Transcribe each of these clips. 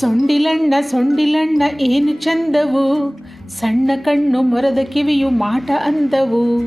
ಸೊಂಡಿಲಣ್ಣ ಸೊಂಡಿಲಣ್ಣ, ಏನು ಚಂದವು? ಸಣ್ಣ ಕಣ್ಣು ಮೊರದ ಕಿವಿಯು ಮಾಟ ಅಂದವು.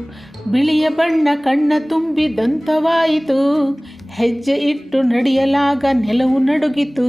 ಬಿಳಿಯ ಬಣ್ಣ ಕಣ್ಣ ತುಂಬಿ ದಂತವಾಯಿತು ಹೆಜ್ಜೆ ಇಟ್ಟು ನಡೆಯಲಾಗ ನೆಲವು ನಡುಗಿತು.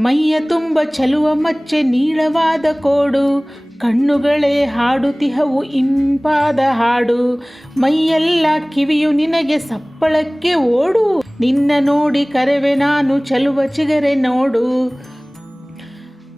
ಮೈಯ ತುಂಬ ಚಲುವ ಮಚ್ಚೆ ನೀಳವಾದ ಕೋಡು. ಕಣ್ಣುಗಳೇ ಹಾಡುತಿಹವು, ಇಂಪಾದ ಹಾಡು. ಮೈಯೆಲ್ಲ ಕಿವಿಯು ನಿನಗೆ ಸಪ್ಪಳಕ್ಕೆ ಓಡು. ನಿನ್ನ ನೋಡಿ ಕರೆವೆ ನಾನು, ಚಲುವ ಚಿಗರೆ ನೋಡು.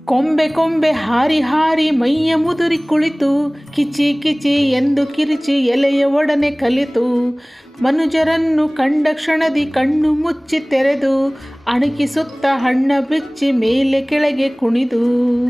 ಕೊಂಬೆ ಕೊಂಬೆ ಹಾರಿ ಹಾರಿ ಮೈಯ ಮುದುರಿ ಕುಳಿತು. ಕಿಚಿ ಕಿಚಿ ಎಂದು ಕಿರಿಚಿ ಎಲೆಯ ಒಡನೆ ಕಲಿತು. ಮನುಜರನ್ನು ಕಂಡ ಕ್ಷಣದಿ ಕಣ್ಣು ಮುಚ್ಚಿ ತೆರೆದು. ಅಣಕಿಸುತ್ತ ಹಣ್ಣ ಬಿಚ್ಚಿ ಮೇಲೆ ಕೆಳಗೆ ಕುಣಿದು.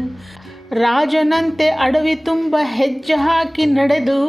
ರಾಜನಂತೆ ಅಡವಿ ತುಂಬ ಹೆಜ್ಜೆ ಹಾಕಿ ನಡೆದು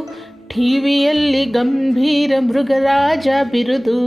ಟಿವಿಯಲ್ಲಿ ಗಂಭೀರ ಮೃಗರಾಜ ಬಿರುದು.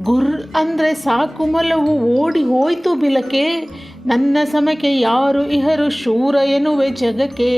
ಗುರ್ ಅಂದರೆ ಸಾಕು ಮಲವು ಓಡಿ ಹೋಯ್ತು ಬಿಲಕೆ, ನನ್ನ ಸಮಕ್ಕೆ ಯಾರು ಇಹರು ಶೂರ ಎನ್ನುವೆ ಜಗಕ್ಕೆ.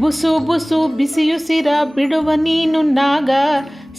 ಬುಸು ಬುಸು ಬಿಸಿಯುಸಿರ ಬಿಡುವ ನೀನು ನಾಗ,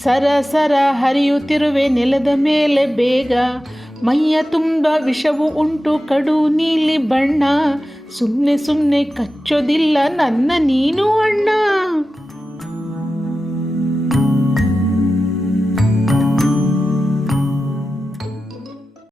ಸರ ಸರ ಹರಿಯುತ್ತಿರುವೆ ನೆಲದ ಮೇಲೆ ಬೇಗ. ಮೈಯ ತುಂಬ ವಿಷವು ಉಂಟು ಕಡು ನೀಲಿ ಬಣ್ಣ ಸುಮ್ಮನೆ ಸುಮ್ಮನೆ ಕಚ್ಚೋದಿಲ್ಲ ನನ್ನ ನೀನು ಅಣ್ಣ.